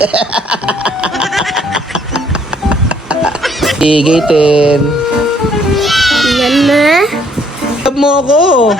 Igay, ten. Yan na. Tap mo ako.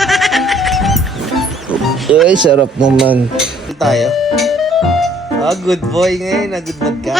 Ay, sarap naman. Tayo. Ah, good boy ngayon. Ah, good boy ka.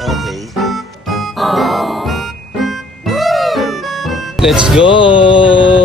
Okay. Let's go!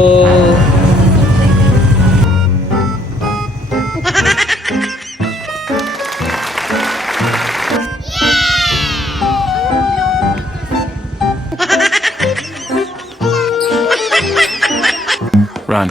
Run.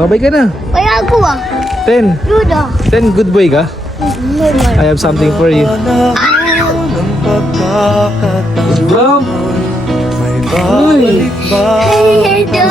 Babay ka na. Kaya ako ah. Ten. Duda. Ten, good boy ka? I have something for you. Wow! Uy! Ito.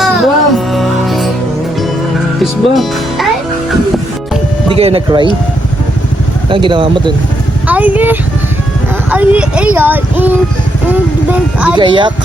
Kiss ba? Ay, Hindi kayo nag-cry? Ano ginawa mo dun? ay, ay, Hindi ka iyak?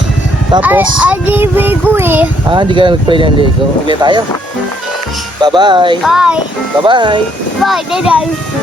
Tapos, Ay, ay, ko eh. ah, hindi ka nag-pray ng Lego. Okay tayo. Bye-bye! Bye. Bye-bye! Bye, Daday.